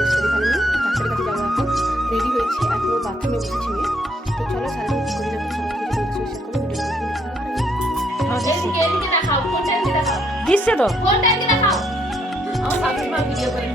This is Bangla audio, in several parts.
নেই ডাক্তারের কাছে যাওয়া এখন রেডি হয়েছি এখনও বাথরুমে বসেছি মেয়ে তো? চলো সারাদিন কি করি না দিচ্ছে তো। আমার শাশুড়ি ভিডিও করে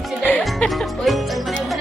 ওই মানে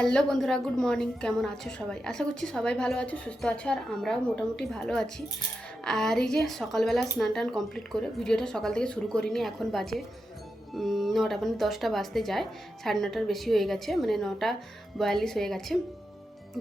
হ্যালো বন্ধুরা, গুড মর্নিং। কেমন আছো সবাই? আশা করছি সবাই ভালো আছো, সুস্থ আছো, আর আমরাও মোটামুটি ভালো আছি। আর এই যে সকালবেলা স্নান টান কমপ্লিট করে ভিডিওটা সকাল থেকে শুরু করিনি, এখন বাজে নটা মানে দশটা বাজতে যায়, সাড়ে নটার বেশি হয়ে গেছে মানে নটা বয়াল্লিশ হয়ে গেছে,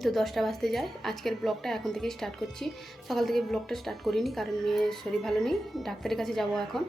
তো দশটা বাজতে যায়। আজকের ব্লগটা এখন থেকেই স্টার্ট করছি। সকাল থেকে ব্লগটা স্টার্ট করিনি, কারণ মেয়ের শরীর ভালো নেই, ডাক্তারের কাছে যাব এখন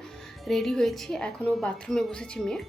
রেডি হয়েছি, এখনও বাথরুমে বসেছি মেয়ে।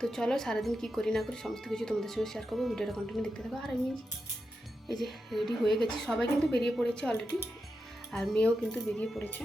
তো চলো সারাদিন কী করি না করি সমস্ত কিছু তোমাদের সঙ্গে শেয়ার করব ভিডিওটা কন্টিনিউ দেখতে থাকো। আর আমি এই যে রেডি হয়ে গেছি। সবাই কিন্তু বেরিয়ে পড়েছে অলরেডি আর মেয়েও কিন্তু বেরিয়ে পড়েছে।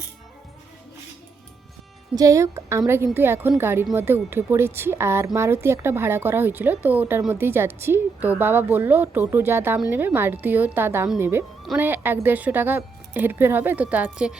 যাই হোক, আমরা কিন্তু এখন গাড়ির মধ্যে উঠে পড়েছি, আর মারুতি একটা ভাড়া করা হয়েছিল, তো ওটার মধ্যেই যাচ্ছি। তো বাবা বলল, টোটো যা দাম নেবে, মারুতিও তা দাম নেবে। মানে এক দেড়শো টাকা হেরফের হবে, তো তার চেয়ে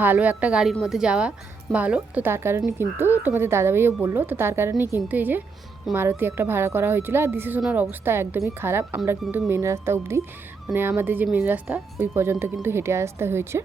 ভালো একটা গাড়ির মধ্যে যাওয়া ভালো। তো তার কারণে কিন্তু তোমাদের দাদাভাইও বলল, তো তার কারণে কিন্তু এই যে মারুতি একটা ভাড়া করা হয়েছিল। আর দিশে সোনার অবস্থা একদমই খারাপ, আমরা কিন্তু মেন রাস্তা অবধি মানে আমাদের যে মেন রাস্তা, ওই পর্যন্ত কিন্তু হেঁটে আসতে হয়েছে।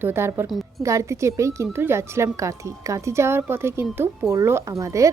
তো তারপর গাড়িতে চেপেই কিন্তু যাচ্ছিলাম কাঁথি। কাঁথি যাওয়ার পথে কিন্তু পড়ল আমাদের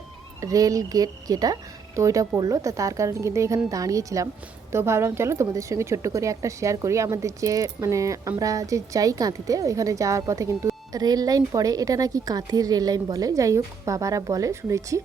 রেল গেট যেটা তো ওইটা পড়ল। তো তার কারণে কিন্তু এখানে দাঁড়িয়েছিলাম। তো ভাবলাম, চলো তোমাদের সঙ্গে ছোট্ট করে একটা শেয়ার করি। আমাদের যে মানে আমরা যে যাই কাঁথিতে, ওইখানে যাওয়ার পথে কিন্তু রেল লাইন পড়ে। এটা নাকি কাঁথির রেল লাইন বলে? যাই হোক, বাবারা বলে, শুনেছি।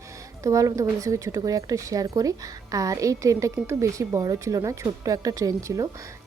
তো ভাবলাম তোমাদের সঙ্গে ছোটো করে একটা শেয়ার করি। আর এই ট্রেনটা কিন্তু বেশি বড় ছিল না, ছোট্ট একটা ট্রেন ছিল।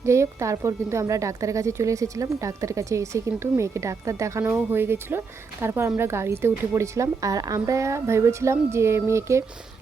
যাই হোক, তারপর কিন্তু আমরা ডাক্তারের কাছে চলে এসেছিলাম। ডাক্তারের কাছে এসে কিন্তু মেয়েকে ডাক্তার দেখানো হয়ে গেছিল। তারপর আমরা গাড়িতে উঠে পড়েছিলাম। আর আমরা ভেবেছিলাম যে মেয়েকে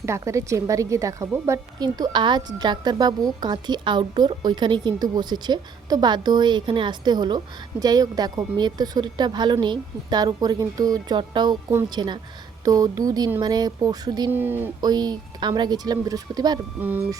ডাক্তারের চেম্বারে গিয়ে দেখাবো। বাট কিন্তু আজ ডাক্তারবাবু কাঁথি আউটডোর ওইখানে কিন্তু বসেছে। তো বাধ্য হয়ে এখানে আসতে হলো। যাই হোক, দেখো, মেয়ের তো শরীরটা ভালো নেই। তার উপরে কিন্তু জ্বরটাও কমছে না। তো দুদিন মানে পরশু দিন ওই আমরা গেছিলাম বৃহস্পতিবার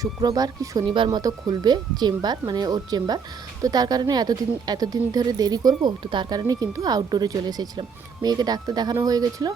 শুক্রবার কি শনিবার মতো খুলবে চেম্বার মানে ওর চেম্বার। তো তার কারণে এতদিন এতদিন ধরে দেরি করব, তো তার কারণে কিন্তু আউটডোরে চলে এসেছিলাম। মেয়েকে ডাক্তার দেখানো হয়ে গেছিল।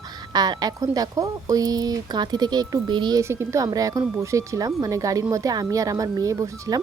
আর এখন দেখো, ওই কাঁথি থেকে একটু বেরিয়ে এসে কিন্তু আমরা এখন বসেছিলাম মানে গাড়ির মধ্যে আমি আর আমার মেয়ে বসেছিলাম।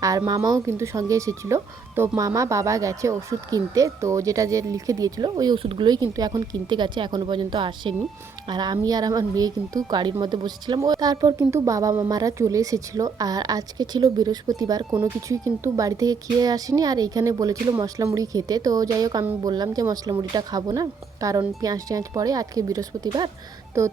আর মামাও কিন্তু সঙ্গে এসেছিল। তো মামা, বাবা গেছে ওষুধ কিনতে। তো যেটা যে লিখে দিয়েছিল, ওই ওষুধগুলোই কিন্তু এখন কিনতে গেছে এখনও পর্যন্ত আসেনি। আর আমি আর আমার মেয়ে কিন্তু গাড়ির মধ্যে বসেছিলাম। ও তারপর কিন্তু বাবা মামারা চলে এসেছিল। আর আজকে ছিল বৃহস্পতিবার, কোনো কিছুই কিন্তু বাড়ি থেকে খেয়ে আসিনি। আর এইখানে বলেছিল মশলা মুড়ি খেতে। তো যাই হোক, আমি বললাম যে মশলা মুড়িটা খাব না, কারণ পেঁয়াজ টেঁয়াজ পরে আজকে বৃহস্পতিবার। তো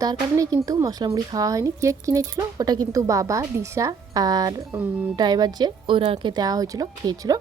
তার কারণেই কিন্তু মশলা মুড়ি খাওয়া হয়নি। কেক কিনেছিল, ওটা কিন্তু বাবা, দিশা আর ড্রাইভার যে, ওরাকে দেওয়া হয়েছিল, খেয়েছিল।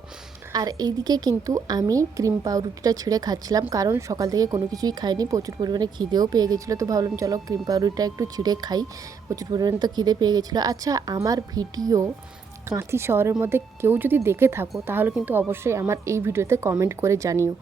আর এইদিকে কিন্তু আমি ক্রিম পাউরুটিটা ছিঁড়ে খাচ্ছিলাম, কারণ সকাল থেকে কোনো কিছুই খাইনি, প্রচুর পরিমাণে খিদেও পেয়ে গেছিল। তো ভাবলাম, চলো ক্রিম পাউরুটিটা একটু ছিঁড়ে খাই, প্রচুর পরিমাণে তো খিদে পেয়ে গেছিল। আচ্ছা আমার ভিডিও কাঁথি শহরের মধ্যে কেউ যদি দেখে থাকো, তাহলে কিন্তু অবশ্যই আমার এই ভিডিওতে কমেন্ট করে জানিও।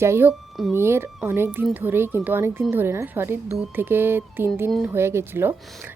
যাই হোক, মেয়ের অনেক দিন ধরেই কিন্তু, অনেক দিন ধরে না, সরি, দু থেকে তিন দিন হয়ে গেছিল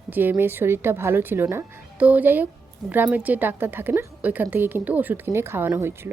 যে মেয়ের শরীরটা ভালো ছিল না। তো যাই হোক, গ্রামের যে ডাক্তার থাকে না, ওইখান থেকে কিন্তু ওষুধ কিনে খাওয়ানো হয়েছিল।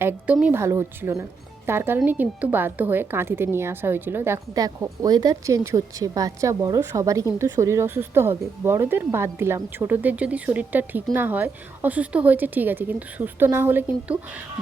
একদমই ভালো হচ্ছিল না। তার কারণে কিন্তু বাধ্য হয়ে কাঁথিতে নিয়ে আসা হয়েছিল। দেখো দেখো ওয়েদার চেঞ্জ হচ্ছে, বাচ্চা বড়, সবারই কিন্তু শরীর অসুস্থ হবে। বড়দের বাদ দিলাম, ছোটদের যদি শরীরটা ঠিক না হয়, অসুস্থ হয়েছে, ঠিক আছে, কিন্তু সুস্থ না হলে কিন্তু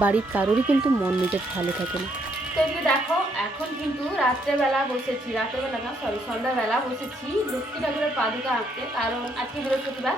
বাড়ির কারোরই কিন্তু মন মেজাজ ভালো থাকে না। তো দেখো, এখন কিন্তু রাত্রেবেলা বসেছি, রাত্রেবেলা না সরি সন্ধ্যাবেলা বসেছি লক্ষ্মী ঠাকুরের পাদুকা আঁকতে, কারণ আজকে বৃহস্পতিবার।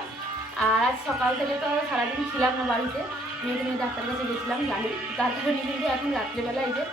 আর আজ সকাল থেকে তো সারাদিন ছিলাম না বাড়িতে। মেয়েকে নিয়ে ডাক্তারের কাছে গেছিলাম জানি তার কারণে কিন্তু এখন রাত্রেবেলা এই যে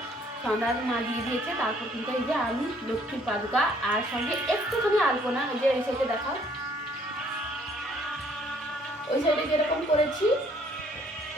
সন্ধ্যার মা দিয়ে দিয়েছে তারপর কিন্তু এই যে আমি লক্ষ্মীর পাদুকা আর সঙ্গে একটুখানি আলপনা ওই যে এই সাইডে দেখাও। ওই সাইডে যেরকম করেছি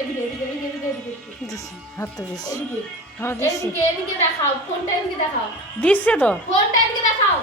এদিকে এদিকে এদিকে এদিকে এদিকে এদিকে। দিছি হাতটা দিছি। এদিকে হ্যাঁ এদিকে এদিকে দেখাও ফোনটা এদিকে দেখাও। দিচ্ছে তো? ফোনটা এদিকে দেখাও।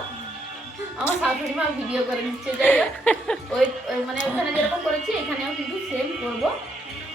আমার শাশুড়ি মা ভিডিও করে দিচ্ছে যাই হোক। ওই ওই মানে ওখানে যেরকম করেছি এখানেও কিন্তু সেম করব।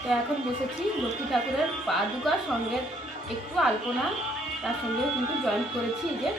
তো এখন বসেছি লক্ষ্মী ঠাকুরের পাদুকা সঙ্গে একটু আলপনা, তার সঙ্গেও কিন্তু জয়েন্ট করেছি যে।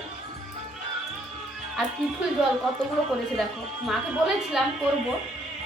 আর পিঠুল জল কতগুলো করেছে দেখো। মাকে বলেছিলাম করব,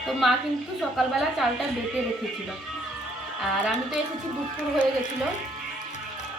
তো মা কিন্তু সকালবেলা চালটা বেটে রেখেছিল। আর আমি তো এসেছি, দুপুর হয়ে গেছিল।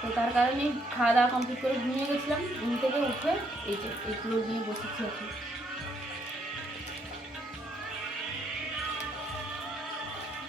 তো তার কারণে খাওয়া দাওয়া কমপ্লিট করে ঘুমিয়ে গেছিলাম। ঘুম থেকে উঠে এই যে এইগুলো নিয়ে বসেছি এখন।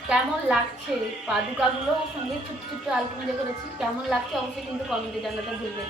কেমন লাগছে? পাদুকাগুলো, সঙ্গে ছোট্ট ছোট্ট যে করেছি, কেমন লাগছে? অবশ্যই কিন্তু কমেন্টে জানাতে ভুলবেন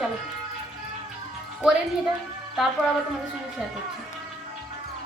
চলো, করে এটা তারপর আবার তোমাদের সঙ্গে শেয়ার করছি।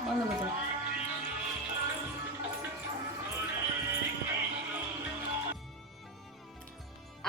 করে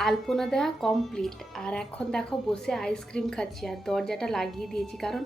আলপনা দেওয়া কমপ্লিট আর এখন দেখো বসে আইসক্রিম খাচ্ছি আর দরজাটা লাগিয়ে দিয়েছি কারণ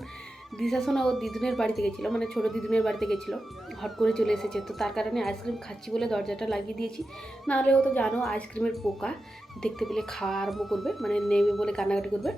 দিশাশোনা ও দিদুনের বাড়িতে গেছিল মানে ছোটো দিদুনের বাড়িতে গেছিল, হট করে চলে এসেছে। তো তার কারণে আইসক্রিম খাচ্ছি বলে দরজাটা লাগিয়ে দিয়েছি। নাহলে ও তো জানো আইসক্রিমের পোকা, দেখতে পেলে খাওয়া আরম্ভ করবে মানে নেবে বলে কান্নাকাটি করবে।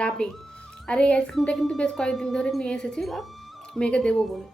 রাবড়ি। আর এই আইসক্রিমটা কিন্তু বেশ কয়েকদিন ধরে নিয়ে এসেছিলাম মেয়েকে দেবো বলে।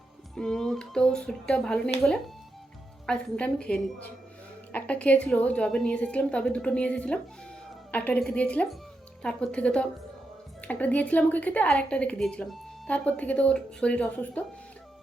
তো শরীরটা ভালো নেই বলে আইসক্রিমটা আমি খেয়ে নিচ্ছি। একটা খেয়েছিল জবে নিয়ে এসেছিলাম, তবে দুটো নিয়ে এসেছিলাম, একটা রেখে দিয়েছিলাম, তারপর থেকে তো একটা দিয়েছিলাম ওকে খেতে আর একটা রেখে দিয়েছিলাম। তারপর থেকে তো ওর শরীর অসুস্থ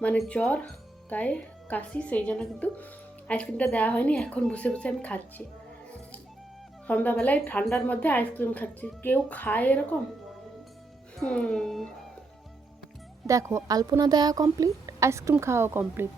মানে জ্বর, গায়ে কাশি, সেই জন্য কিন্তু আইসক্রিমটা দেওয়া হয়নি, এখন বসে বসে আমি খাচ্ছি। সন্ধ্যাবেলায় ঠান্ডার মধ্যে আইসক্রিম খাচ্ছি। কেউ খায় এরকম? দেখো, আলপনা দেওয়া কমপ্লিট আইসক্রিম খাওয়া কমপ্লিট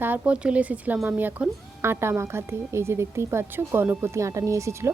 তারপর চলে এসেছিলাম আমি এখন আটা মাখাতে। এই যে দেখতেই পাচ্ছ, গণপতি আটা নিয়ে এসেছিল।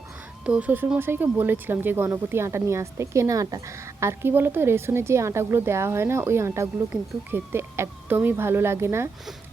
তো শ্বশুরমশাইকে বলেছিলাম যে গণপতি আটা নিয়ে আসতে, কেনা আটা। আর কি বলো তো রেশনে যে আটাগুলো দেওয়া হয় না, ওই আটাগুলো কিন্তু খেতে একদমই ভালো লাগে না।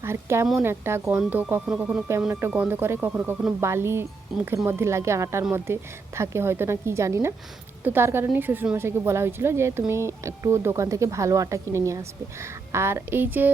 আর কেমন একটা গন্ধ, কখনো কখনো কেমন একটা গন্ধ করে, কখনো কখনো বালি মুখের মধ্যে লাগে, আটার মধ্যে থাকে, হয়তো না, কি জানি না। তো তার কারণেই শ্বশুরমশাইকে বলা হয়েছিল যে তুমি একটু দোকান থেকে ভালো আটা কিনে নিয়ে আসবে। আর এই যে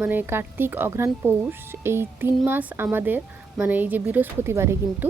মানে কার্তিক অঘ্রাণ পৌষ, এই তিন মাস আমাদের মানে এই যে বৃহস্পতিবারে কিন্তু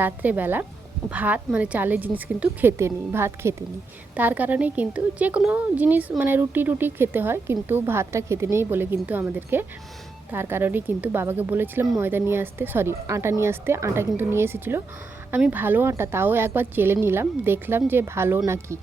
রাত্রেবেলা ভাত মানে চালের জিনিস কিন্তু খেতে নেই, ভাত খেতে নেই। তার কারণেই কিন্তু যে কোনো জিনিস মানে রুটি রুটি খেতে হয়, কিন্তু ভাতটা খেতে নেই বলে কিন্তু আমাদেরকে তার কারণেই কিন্তু বাবাকে বলেছিলাম ময়দা নিয়ে আসতে সরি আটা নিয়ে আসতে। আটা কিন্তু নিয়ে এসেছিল। আমি ভালো আটা, তাও একবার চেলে নিলাম, দেখলাম যে ভালো নাকি।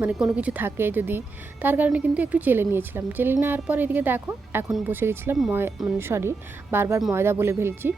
মানে কোনো কিছু থাকে যদি, তার কারণে কিন্তু একটু চেলে নিয়েছিলাম। চেলে নেওয়ার পর এদিকে দেখো, এখন বসে গেছিলাম ময় মানে সরি বারবার ময়দা বলে ফেলছি।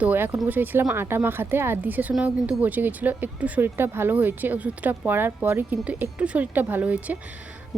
তো এখন বসে গেছিলাম আটা মাখাতে, আর দিশে সোনাও কিন্তু বসে গেছিল, একটু শরীরটা ভালো হয়েছে। ওষুধটা পড়ার পরই কিন্তু একটু শরীরটা ভালো হয়েছে।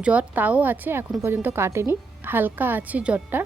জ্বর তাও আছে, এখন পর্যন্ত কাটেনি। হালকা আছে জ্বরটা।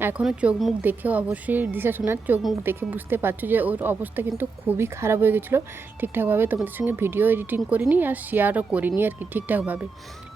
এখনও চোখ মুখ দেখে অবশ্যই দিশা সোনার চোখ মুখ দেখে বুঝতে পারছ যে ওর অবস্থা কিন্তু খুবই খারাপ হয়ে গেছিল। ঠিকঠাকভাবে তোমাদের সঙ্গে ভিডিও এডিটিং করিনি আর শেয়ারও করিনি আর কি ঠিকঠাকভাবে।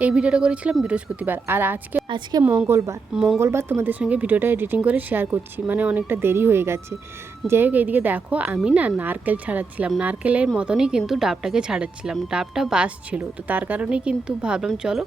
এই ভিডিওটা করেছিলাম বৃহস্পতিবার আর আজকে আজকে মঙ্গলবার। মঙ্গলবার তোমাদের সঙ্গে ভিডিওটা এডিটিং করে শেয়ার করছি মানে অনেকটা দেরি হয়ে গেছে। যাই হোক, এইদিকে দেখো, আমি না নারকেল ছাড়াচ্ছিলাম। নারকেলের মতনই কিন্তু ডাবটাকে ছাড়াচ্ছিলাম। ডাবটা বাস ছিল, তো তার কারণেই কিন্তু ভাবলাম, চলো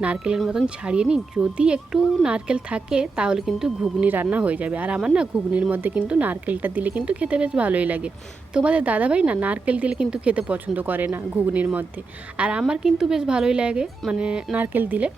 নারকেলের মতন ছাড়িয়ে নিই। যদি একটু নারকেল থাকে, তাহলে কিন্তু ঘুগনি রান্না হয়ে যাবে। আর আমার না ঘুগনির মধ্যে কিন্তু নারকেলটা দিলে কিন্তু খেতে বেশ ভালোই লাগে। তোমাদের দাদাভাই না নারকেল দিলে কিন্তু খেতে পছন্দ করে না ঘুগনির মধ্যে। আর আমার কিন্তু বেশ ভালোই লাগে মানে নারকেল দিলে।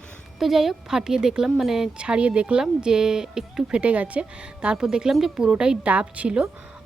তো যাই হোক, ফাটিয়ে দেখলাম মানে ছাড়িয়ে দেখলাম যে একটু ফেটে গেছে। তারপর দেখলাম যে পুরোটাই ডাব ছিল।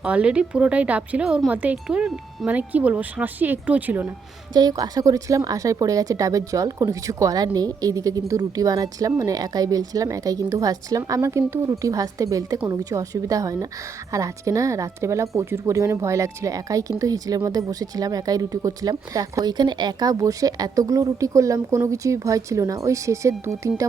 অলরেডি পুরোটাই ডাব ছিল, ওর মধ্যে একটু মানে কি বলব, শাঁসি একটুও ছিল না। যাই হোক, আশা করেছিলাম, আশায় পড়ে গেছে ডাবের জল, কোনো কিছু করার নেই। এইদিকে কিন্তু রুটি বানাচ্ছিলাম মানে একাই বেলছিলাম, একাই কিন্তু ভাজছিলাম। আমার কিন্তু রুটি ভাজতে বেলতে কোনো কিছু অসুবিধা হয় না। আর আজকে না, রাত্রেবেলা প্রচুর পরিমাণে ভয় লাগছিল। একাই কিন্তু হিঁচলের মধ্যে বসেছিলাম, একাই রুটি করছিলাম। দেখো, এখানে একা বসে এতগুলো রুটি করলাম, কোনো কিছুই ভয় ছিল না। ওই শেষের দু তিনটা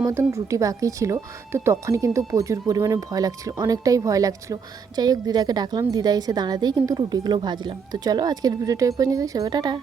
মতন রুটি বাকি ছিল, তো তখনই কিন্তু প্রচুর পরিমাণে ভয় লাগছিল, অনেকটাই ভয় লাগছিল। যাই হোক, দিদাকে ডাকলাম দিদা এসে দাঁড়াতেই কিন্তু রুটিগুলো ভাজলাম। তো চলো আজকের ভিডিওটা এই পর্যন্ত সবাই টাটা।